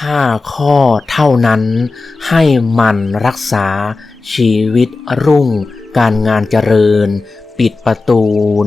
ห้าข้อเท่านั้น ให้มันรักษาชีวิตรุ่งการงานเจริญ ปิดประตู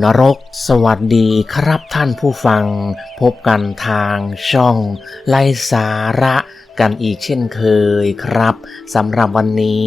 นรก สวัสดีครับท่านผู้ฟัง พบกันทางช่อง ไลสาระกันอีกเช่นเคยครับสำหรับวันนี้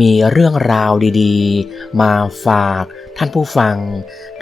มีเรื่องราวดีๆ มาฝากท่านผู้ฟัง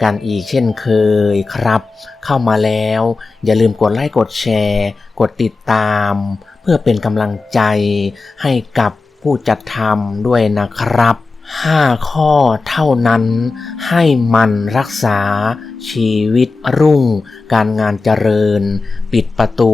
กันอีกเช่นเคยครับ เข้ามาแล้ว อย่าลืมกดไลค์กดแชร์ กดติดตาม เพื่อเป็นกำลังใจให้กับผู้จัดทำด้วยนะครับ ห้าข้อเท่านั้นให้มันรักษาชีวิตรุ่ง การงานเจริญ ปิดประตู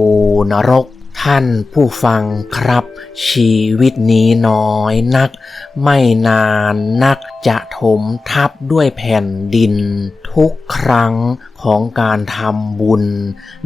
นรก ท่านผู้ฟังครับ ชีวิตนี้น้อยนัก ไม่นานนักจะถมทับด้วยแผ่นดิน ทุกครั้งของการทำบุญ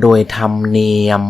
โดยธรรมเนียม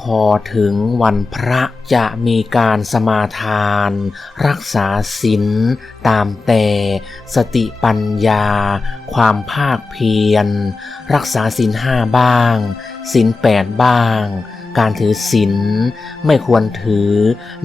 พอถึงวันพระจะมีการสมาทาน รักษาศีลตามแต่สติปัญญา ความภาคเพียร รักษาศีลห้าบ้างศีลแปดบ้าง การถือศีลไม่ควรถือ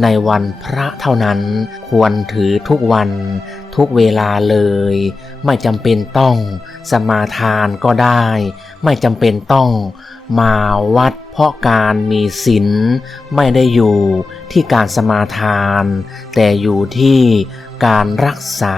ในวันพระเท่านั้น ควรถือทุกวัน ทุกเวลาเลย ไม่จำเป็นต้องสมาทานก็ได้ ไม่จำเป็นต้องมาวัดเพราะการมีศีลไม่ได้อยู่ที่การสมาทาน แต่อยู่ที่การรักษา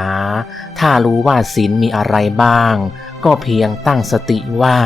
ถ้ารู้ว่าศีลมีอะไรบ้าง ก็เพียงตั้งสติว่า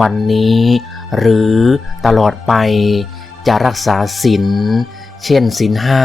วันนี้ หรือตลอดไปจะรักษาศีล เช่นศีลห้า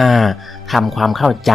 ทำความเข้าใจ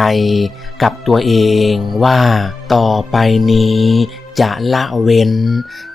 กับตัวเองว่าต่อไปนี้จะละเว้น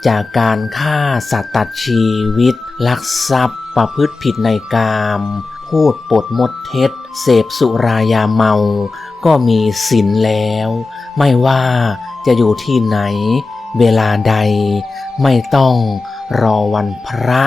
จากการฆ่าสัตว์ตัดชีวิต ลักทรัพย์ประพฤติผิดในกาม พูดปดมดเท็จ เสพสุรายาเมา ก็มีศีลแล้ว ไม่ว่าจะอยู่ที่ไหน เวลาใด ไม่ต้องรอวันพระ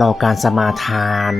รอการสมาทาน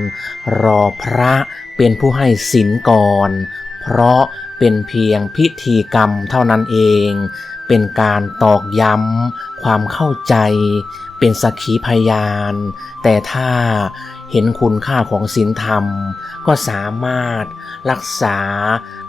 รอพระเป็นผู้ให้ศีลก่อน เพราะเป็นเพียงพิธีกรรมเท่านั้นเอง เป็นการตอกย้ำความเข้าใจ เป็นสักขีพยาน แต่ถ้าเห็นคุณค่าของศีลธรรม ก็สามารถรักษา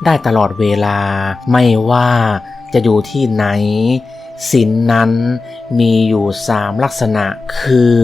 ได้ตลอดเวลา ไม่ว่าจะอยู่ที่ไหน ศีลนนั้นมีอยู่สามลักษณะคือ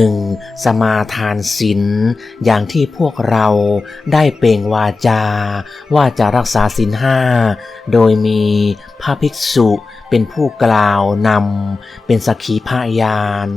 1. สมาทานศีลอย่างที่พวกเราได้เปล่งวาจา ว่าจะรักษาศีลห้าโดยมีพระภิกษุ เป็นผู้กล่าวนำเป็นสักขีพยาน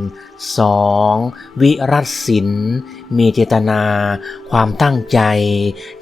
2. วิรัตศีลมีเจตนา ความตั้งใจ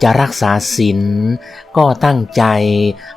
จะรักษาศีลก็ตั้งใจ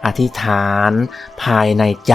อธิษฐานภายในใจ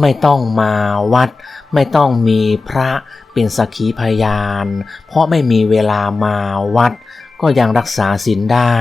ไม่ต้องมาวัด ไม่ต้องมีพระเป็นสักขีพยาน เพราะไม่มีเวลามาวัดก็ยังรักษาศีลได้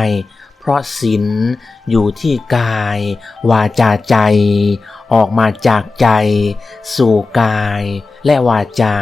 ราะศีลอยู่ที่กาย วาจาใจ ออกมาจากใจ สู่กาย และวาจา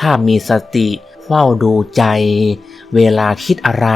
ถ้ามีสติเฝ้าดูใจ เวลาคิดอะไร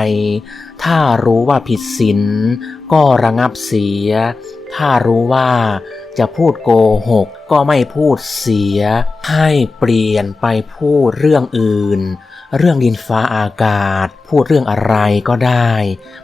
ถ้ารู้ว่าผิดศีลก็ระงับเสีย ถ้ารู้ว่าจะพูดโกหกก็ไม่พูดเสีย ให้เปลี่ยนไปพูดเรื่องอื่น เรื่องดินฟ้าอากาศ พูดเรื่องอะไรก็ได้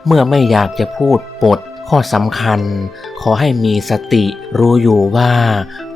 เมื่อไม่อยากจะพูดปดข้อสำคัญ ขอให้มีสติรู้อยู่ว่า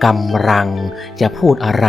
กำลังจะพูดอะไร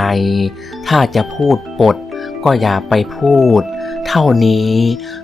ถ้าจะพูดปดก็อย่าไปพูด เท่านี้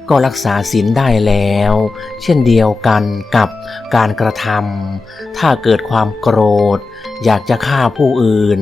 ก็รักษาศีลได้แล้ว เช่นเดียวกันกับการกระทำถ้าเกิดความโกรธ อยากจะฆ่าผู้อื่น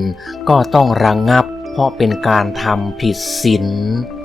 ก็ต้องระงงับ เพราะเป็นการทำผิดศีล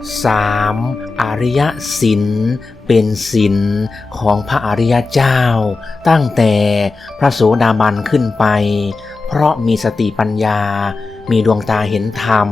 3. อริยศีลเป็นศีลของพระอริยเจ้า ตั้งแต่พระโสดาบันขึ้นไป เพราะมีสติปัญญา มีดวงตาเห็นธรรม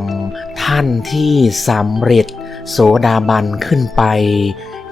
ท่านที่สำเร็จโสดาบันขึ้นไป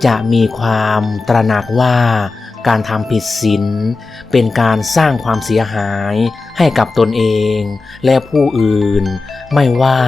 จะมีความตระหนักว่าการทำผิดศีลเป็นการสร้างความเสียหายให้กับตนเอง และผู้อื่น ไม่ว่า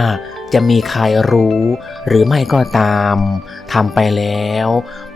จะมีใครรู้หรือไม่ก็ตามทำไปแล้ว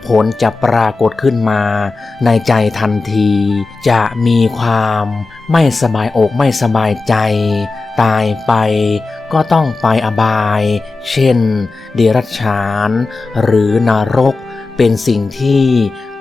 ผลจะปรากฏขึ้นมา ในใจทันที จะมีความไม่สบายอกไม่สบายใจ ตายไปก็ต้องไปอบาย เช่น เดรัจฉาน หรือนรก เป็นสิ่งที่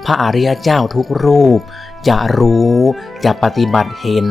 พระอริยเจ้าทุกรูปจะรู้จะปฏิบัติเห็น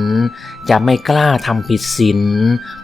จะไม่กล้าทำผิดศีล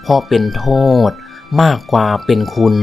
เพราะเป็นโทษ มากกว่าเป็นคุณ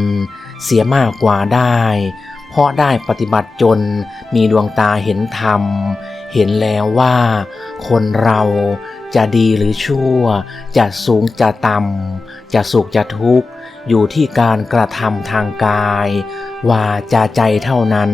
เสียมากกว่าได้ เพราะได้ปฏิบัติจนมีดวงตาเห็นธรรม เห็นแล้วว่า คนเราจะดีหรือชั่ว จะสูงจะต่ำจะสุขจะทุกข์ อยู่ที่การกระทำทางกายว่าจาใจเท่านั้น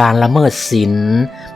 การละเมิดศีล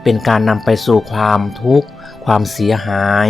เป็นการนำไปสู่ความทุกข์ ความเสียหาย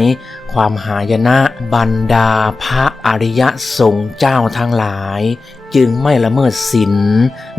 ความหายนะบรรดาพระ อริยสงฆ์เจ้าทั้งหลาย จึงไม่ละเมิดศีล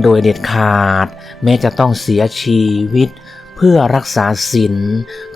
โดยเด็ดขาด แม้จะต้องเสียชีวิต เพื่อรักษาศีล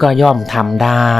ก็ย่อมทำได้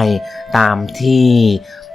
ตามที่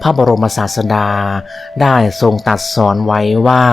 พระบรมศาสดา ได้ทรงตัดสอนไว้ว่า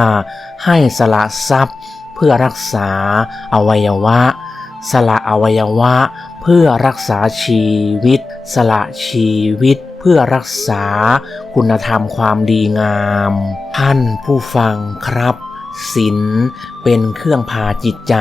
ให้สละทรัพย์เพื่อรักษาอวัยวะ สละอวัยวะ เพื่อรักษาชีวิต สละชีวิตเพื่อรักษาคุณธรรมความดีงาม ท่านผู้ฟังครับศีลเป็นเครื่องพาจิตใจ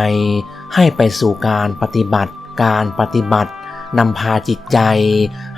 ให้ไปสู่การปฏิบัติ การปฏิบัตินำพาจิตใจ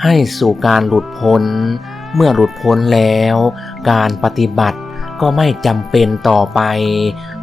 ให้สู่การหลุดพ้น เมื่อหลุดพ้นแล้ว การปฏิบัติก็ไม่จำเป็นต่อไป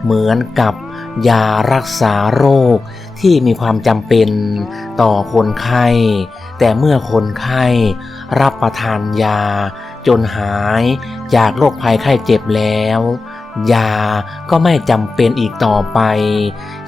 เหมือนกับยารักษาโรคที่มีความจำเป็นต่อคนไข้ แต่เมื่อคนไข้รับประทานยา จนหายจากโรคภัยไข้เจ็บแล้ว ยาก็ไม่จำเป็นอีกต่อไป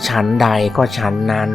ฉันใดก็ฉันนั้น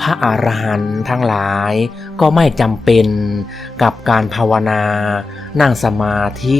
พระอรหันต์ทั้งหลายก็ไม่จำเป็นกับการภาวนา นั่งสมาธิ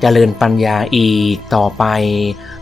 เจริญปัญญาอีกต่อไป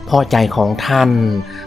เพราะใจของท่าน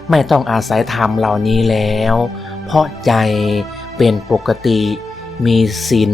ไม่ต้องอาศัยธรรมเหล่านี้แล้ว เพราะใจเป็นปกติ มีศีล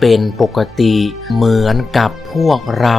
เป็นปกติเหมือนกับพวกเรา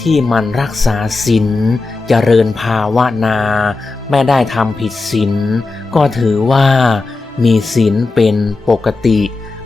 ที่มันรักษาศีลเจริญภาวนา ไม่ได้ทำผิดศีลก็ถือว่ามีศีลเป็นปกติ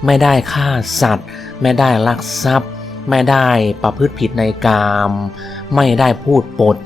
ไม่ได้ฆ่าสัตว์ ไม่ได้ลักทรัพย์ ไม่ได้ประพฤติผิดในกาม ไม่ได้พูดปด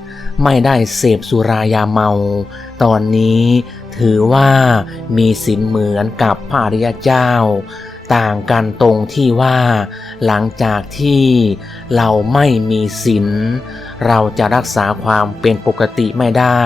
ไม่ได้เสพสุรายาเมา ตอนนี้ถือว่ามีศีลเหมือนกับพระอริยเจ้า ต่างกันตรงที่ว่า หลังจากที่เราไม่มีศีลเราจะรักษาความเป็นปกติไม่ได้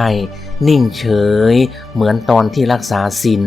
นิ่งเฉย เหมือนตอนที่รักษาศีล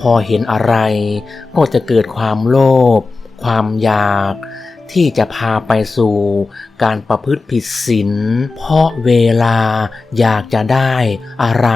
พอเห็นอะไร ก็จะเกิดความโลภความอยาก ที่จะพาไปสู่การประพฤติผิดศีลเพราะเวลาอยากจะได้อะไร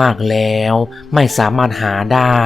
มากๆแล้ว ไม่สามารถหาได้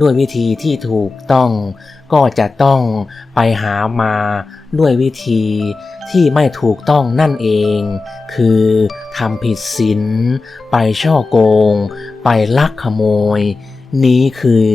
ด้วยวิธีที่ถูกต้อง ก็จะต้องไปหามาด้วยวิธีที่ไม่ถูกต้องนั่นเอง คือทำผิดศีลไปช่อโกง ไปลักขโมย นี้คือ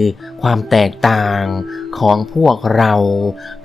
ความแตกต่างของพวกเรา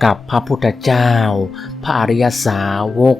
กับพระพุทธเจ้า พระอริยสาวก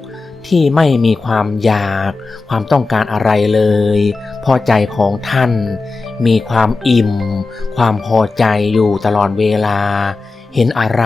ที่ไม่มีความอยาก ความต้องการอะไรเลย พอใจของท่าน มีความอิ่ม ความพอใจอยู่ตลอดเวลา เห็นอะไร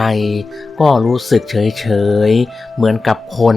ก็รู้สึกเฉยเฉยเหมือนกับคน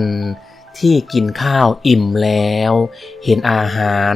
ที่กินข้าวอิ่มแล้ว เห็นอาหาร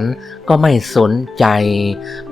ก็ไม่สนใจ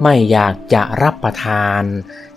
ไม่อยากจะรับประทาน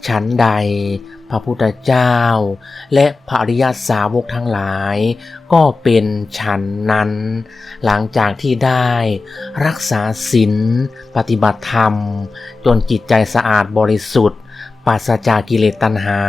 ชั้นใด พระพุทธเจ้า และพระอริยสาวกทั้งหลาย ก็เป็นฉันนั้น หลังจากที่ได้รักษาศีลปฏิบัติธรรม จนจิตใจสะอาดบริสุทธิ์ปราศจากกิเลสตัณหา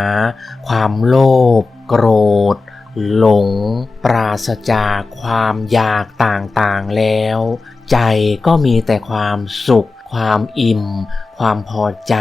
ความโลภโกรธ หลงปราศจากความอยากต่างๆแล้ว ใจก็มีแต่ความสุข ความอิ่ม ความพอใจ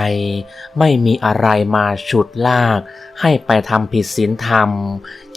ไม่มีอะไรมาฉุดลาก ให้ไปทำผิดศีลธรรม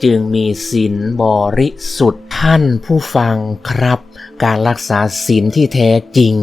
จึงมีศีลบริสุทธิ์ท่านผู้ฟังครับ การรักษาศีลที่แท้จริง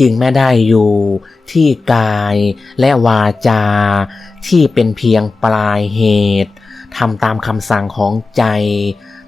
จึงไม่ได้อยู่ที่กายและวาจา ที่เป็นเพียงปลายเหตุ ทำตามคำสั่งของใจ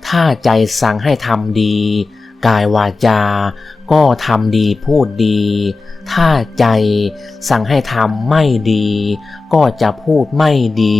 ถ้าใจสั่งให้ทำดี กายวาจา ก็ทำดีพูดดี ถ้าใจสั่งให้ทำไม่ดี ก็จะพูดไม่ดี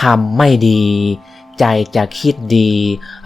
ทำไม่ดี ใจจะคิดดี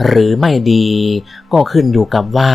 หรือไม่ดี ก็ขึ้นอยู่กับว่า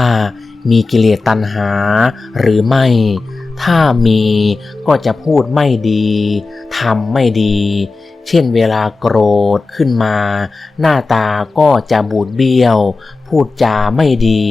มีกิเลสตัณหาหรือไม่ ถ้ามีก็จะพูดไม่ดีทำไม่ดี เช่นเวลาโกรธขึ้นมา หน้าตาก็จะบูดเบี้ยว พูดจาไม่ดี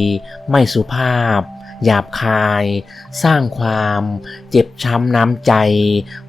ไม่สุภาพ หยาบคาย สร้างความเจ็บช้ำน้ำใจ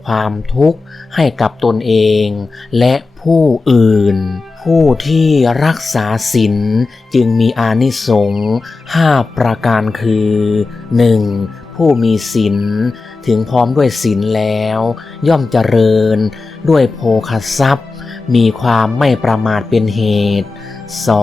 ความทุกข์ให้กับตนเอง และผู้อื่นผู้ที่รักษาศีลจึงมีอานิสงส์ห้าประการคือ 1. ผู้มีศีลถึงพร้อมด้วยศีลแล้ว ย่อมเจริญ ด้วยโภคทรัพย์ มีความไม่ประมาทเป็นเหตุ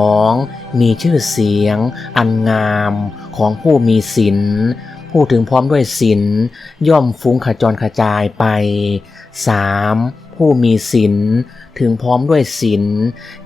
2. มีชื่อเสียง อันงามของผู้มีศีลผู้ถึงพร้อมด้วยศีลย่อมฟุ้งขจรขจายไป 3. ผู้มีศีลถึงพร้อมด้วยศีล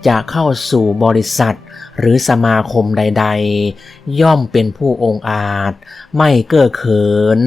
จะเข้าสู่บริษัท หรือสมาคมใด ๆ ย่อมเป็นผู้องอาจ ไม่เก้อเขิน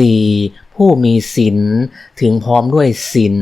4. ผู้มีศีลถึงพร้อมด้วยศีล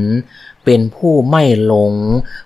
เป็นผู้ไม่หลง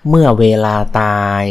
เมื่อเวลาตาย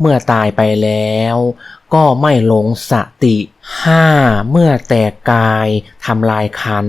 เมื่อตายไปแล้ว ก็ไม่หลงสติ 5. เมื่อแตกกายทำลายขัน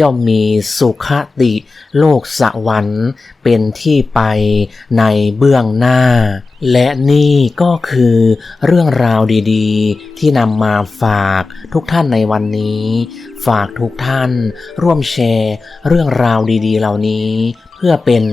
ย่อมมีสุขติ โลกสวรรค์เป็นที่ไปในเบื้องหน้า และนี่ก็คือเรื่องราวดีๆ ที่นำมาฝากทุกท่านในวันนี้ ฝากทุกท่านร่วมแชร์เรื่องราวดีๆ เหล่านี้ เพื่อเป็น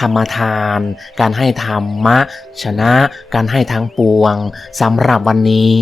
ธรรมทาน การให้ธรรมะ ชนะการให้ทั้งปวงสำหรับวันนี้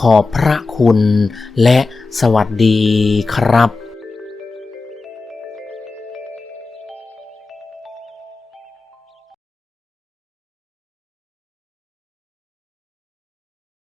ขอบพระคุณคุณและสวัสดีครับ